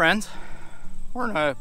friends. We're in a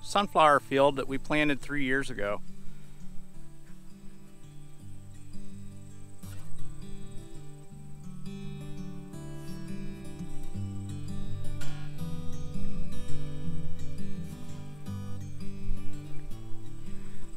sunflower field that we planted three years ago.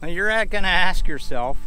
Now you're going to ask yourself,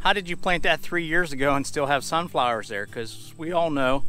how did you plant that three years ago and still have sunflowers there? Because we all know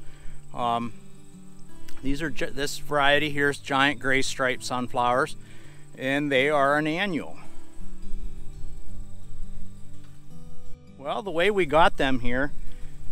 um, these are this variety here is giant gray striped sunflowers, and they are an annual. Well, the way we got them here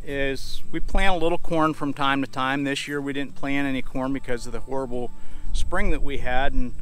is we plant a little corn from time to time. This year we didn't plant any corn because of the horrible spring that we had, and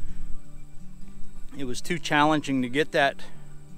it was too challenging to get that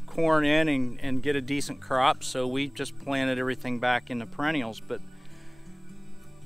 corn in and, and get a decent crop, so we just planted everything back into perennials. But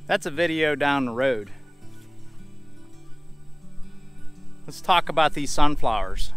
that's a video down the road. Let's talk about these sunflowers.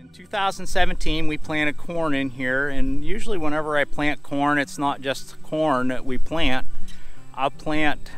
In 2017 we planted corn in here and usually whenever I plant corn it's not just corn that we plant. I'll plant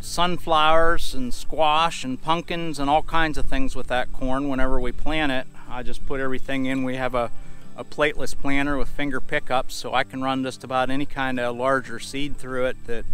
sunflowers and squash and pumpkins and all kinds of things with that corn whenever we plant it. I just put everything in. We have a, a plateless planter with finger pickups so I can run just about any kind of larger seed through it that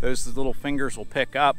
those little fingers will pick up.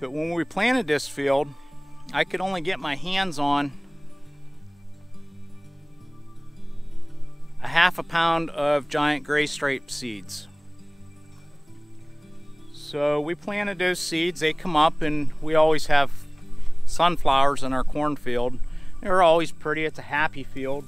But when we planted this field, I could only get my hands on a half a pound of giant gray stripe seeds. So we planted those seeds, they come up and we always have sunflowers in our cornfield. They're always pretty, it's a happy field.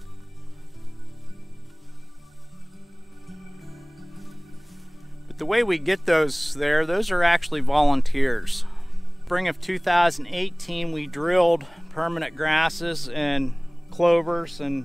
The way we get those there, those are actually volunteers. Spring of 2018, we drilled permanent grasses and clovers and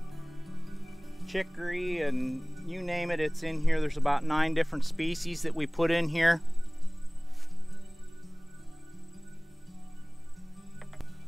chicory and you name it, it's in here. There's about nine different species that we put in here.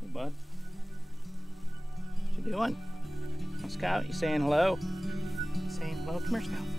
Hey, bud. What you doing? Scout, you saying hello? saying hello? Come here, Scout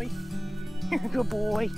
boy. You're a good boy.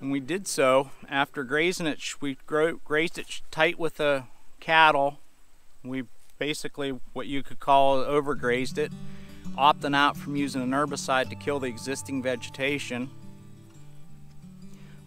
And we did so after grazing it. We grazed it tight with the cattle. We basically what you could call overgrazed it, opting out from using an herbicide to kill the existing vegetation.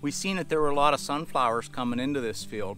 We seen that there were a lot of sunflowers coming into this field.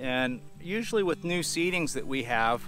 And usually with new seedings that we have,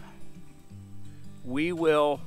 we will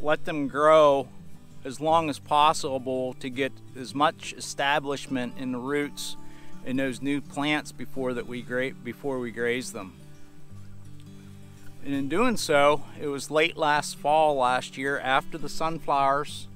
let them grow as long as possible to get as much establishment in the roots in those new plants before that we gra before we graze them. And in doing so, it was late last fall last year after the sunflowers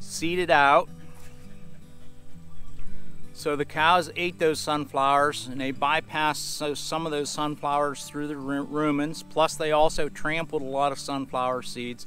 seeded out so the cows ate those sunflowers and they bypassed some of those sunflowers through the rumens. Plus they also trampled a lot of sunflower seeds.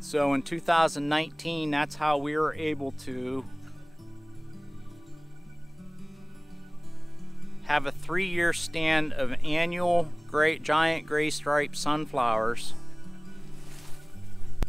So in 2019, that's how we were able to have a three-year stand of annual great giant gray striped sunflowers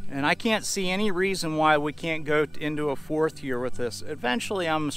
and I can't see any reason why we can't go into a fourth year with this. Eventually, I'm,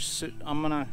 I'm gonna,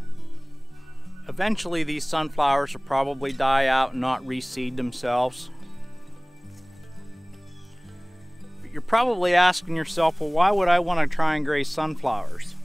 eventually these sunflowers will probably die out and not reseed themselves. But you're probably asking yourself, well, why would I want to try and graze sunflowers?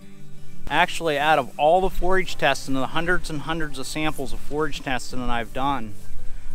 Actually, out of all the forage testing, the hundreds and hundreds of samples of forage testing that I've done,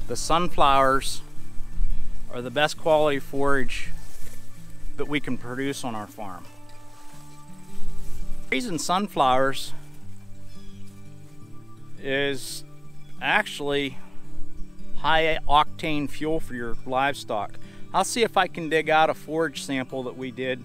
the sunflowers are the best quality forage that we can produce on our farm. Raising sunflowers is actually high octane fuel for your livestock. I'll see if I can dig out a forage sample that we did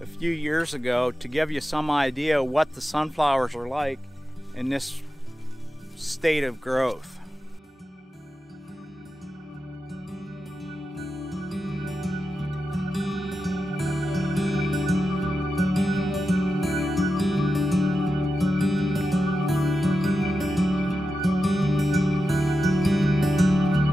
a few years ago to give you some idea what the sunflowers are like in this state of growth.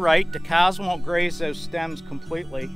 Right, the cows won't graze those stems completely.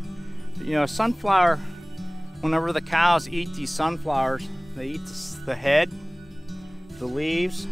You know, sunflower, whenever the cows eat these sunflowers, they eat the head, the leaves,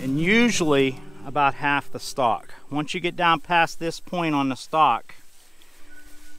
and usually about half the stalk. Once you get down past this point on the stalk,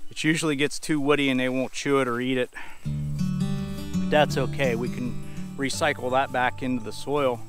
it usually gets too woody and they won't chew it or eat it. But that's okay. We can recycle that back into the soil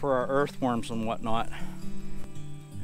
for our earthworms and whatnot.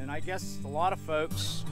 And I guess a lot of folks,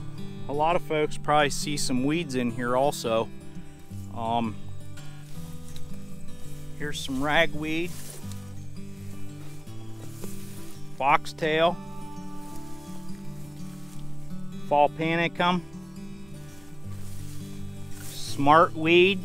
a lot of folks probably see some weeds in here also. Um, here's some ragweed, foxtail, fall panicum, smartweed,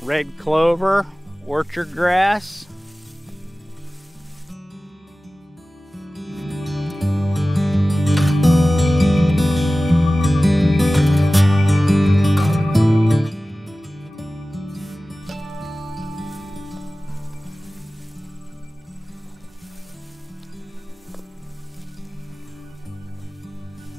red clover, orchard grass,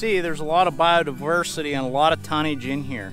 see, there's a lot of biodiversity and a lot of tonnage in here.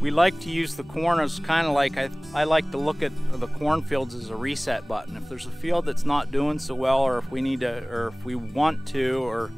We like to use the corn as kind of like, I, I like to look at the cornfields as a reset button. If there's a field that's not doing so well, or if we need to, or if we want to, or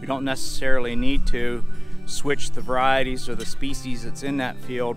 we don't necessarily need to switch the varieties or the species that's in that field,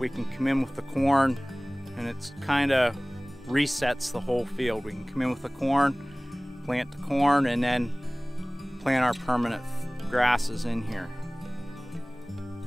we can come in with the corn and it's kind of resets the whole field. We can come in with the corn, plant the corn, and then plant our permanent grasses in here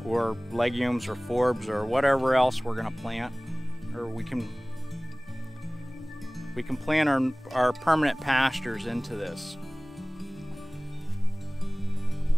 or legumes or forbs or whatever else we're going to plant or we can we can plant our, our permanent pastures into this.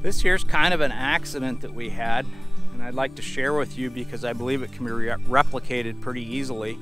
This here's kind of an accident that we had and I'd like to share with you because I believe it can be re replicated pretty easily.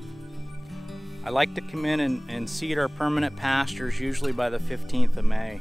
I like to come in and, and seed our permanent pastures usually by the 15th of May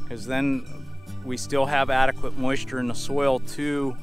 because then we still have adequate moisture in the soil to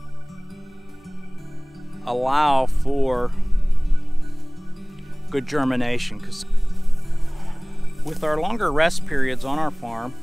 allow for good germination because with our longer rest periods on our farm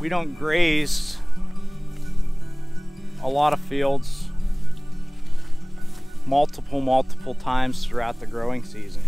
we don't graze a lot of fields multiple multiple times throughout the growing season.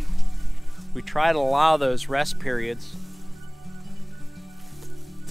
We try to allow those rest periods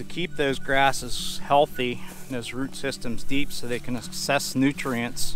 to keep those grasses healthy those root systems deep so they can access nutrients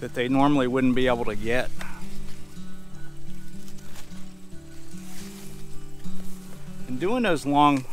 that they normally wouldn't be able to get. And doing those long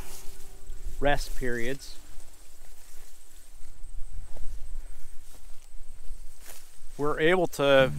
rest periods we're able to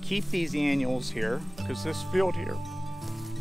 keep these annuals here because this field here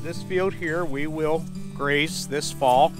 this field here we will graze this fall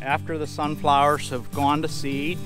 after the sunflowers have gone to seed.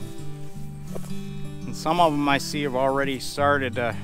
And some of them I see have already started to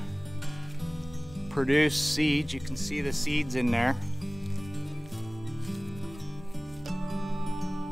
produce seeds. You can see the seeds in there.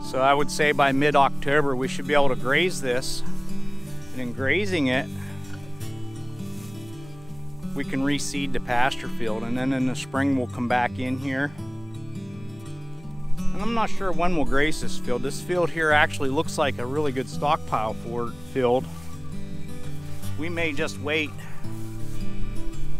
So I would say by mid-October we should be able to graze this. And in grazing it, we can reseed the pasture field. And then in the spring we'll come back in here I'm not sure when we'll graze this field. This field here actually looks like a really good stockpile for field. We may just wait.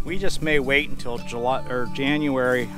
We just may wait until July or January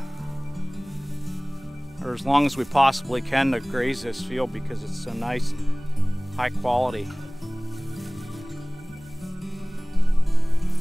or as long as we possibly can to graze this field because it's so nice and high quality.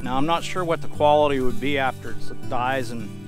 Now I'm not sure what the quality would be after it dies and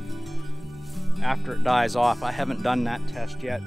after it dies off. I haven't done that test yet.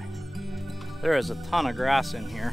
There is a ton of grass in here.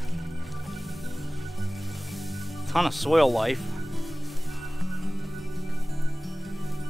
a Ton of soil life.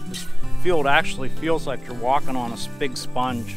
This field actually feels like you're walking on a big sponge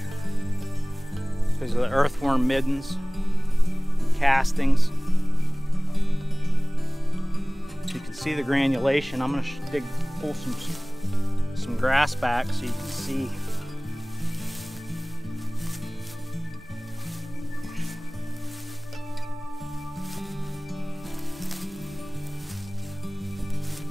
because of the earthworm middens and castings. You can see the granulation. I'm going to dig, pull some, some grass back so you can see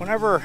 Whenever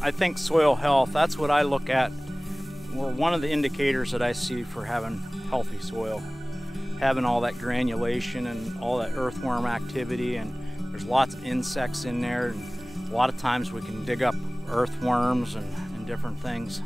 I think soil health, that's what I look at, or one of the indicators that I see for having healthy soil. Having all that granulation and all that earthworm activity, and there's lots of insects in there. And a lot of times we can dig up earthworms and, and different things.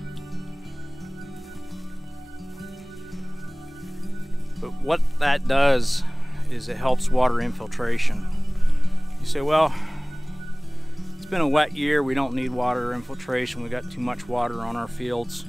But what that does is it helps water infiltration. You say, well, been a wet year, we don't need water infiltration, we got too much water on our fields.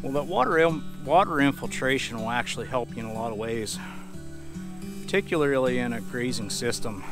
Well, that water, water infiltration will actually help you in a lot of ways, particularly in a grazing system.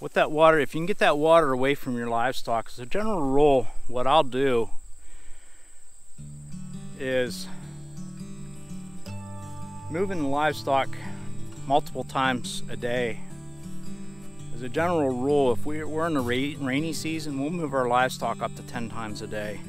With that water, if you can get that water away from your livestock, as a general rule, what I'll do is moving the livestock multiple times a day. As a general rule, if we're in a rainy season, we'll move our livestock up to 10 times a day.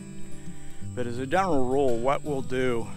But as a general rule, what we'll do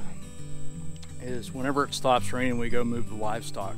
is whenever it stops raining, we go move the livestock.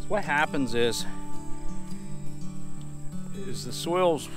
So what happens is, is the soils,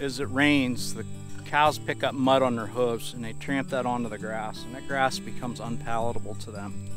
as it rains, the cows pick up mud on their hooves and they tramp that onto the grass and that grass becomes unpalatable to them.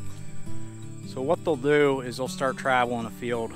So what they'll do is they'll start traveling a field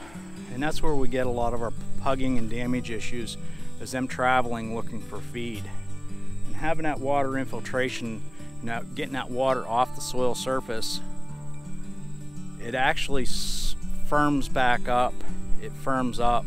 and that's where we get a lot of our pugging and damage issues is them traveling looking for feed. And having that water infiltration, now getting that water off the soil surface, it actually firms back up, it firms up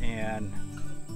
and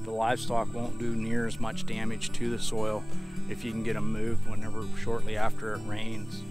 the livestock won't do near as much damage to the soil if you can get them moved whenever shortly after it rains.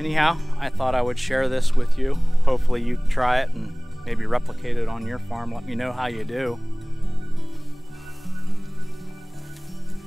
Anyhow, I thought I would share this with you. Hopefully you try it and maybe replicate it on your farm. Let me know how you do.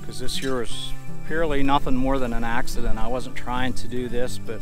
Because this year was purely nothing more than an accident. I wasn't trying to do this, but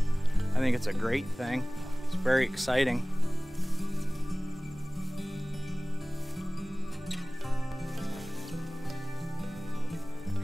I think it's a great thing. It's very exciting.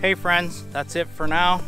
Hey friends, that's it for now.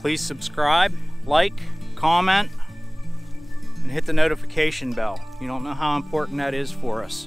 Please subscribe, like, comment, and hit the notification bell. You don't know how important that is for us.